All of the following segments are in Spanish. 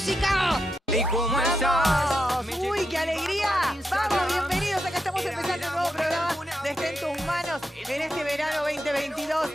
música. ¿Y cómo ¡Vamos! ¡Uy, qué alegría! ¡Vamos, bienvenidos! Acá estamos empezando un nuevo programa de Está en tus manos en este verano 2022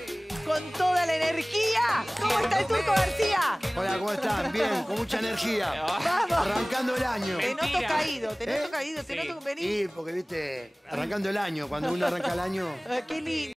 con toda la energía. ¿Cómo está el Turco García? Hola, ¿cómo están? Bien, con mucha energía. Vamos. Arrancando el año. Te noto caído, te noto ¿Eh? caído, te Sí. noto venir. Sí, porque viste, arrancando el año, cuando uno arranca el año. Qué lindo.